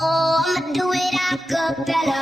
oh, I'ma do it acapella.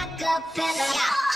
Acapella.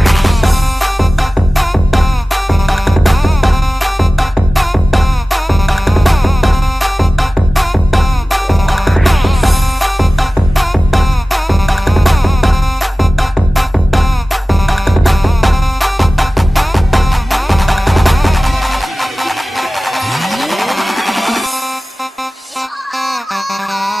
Música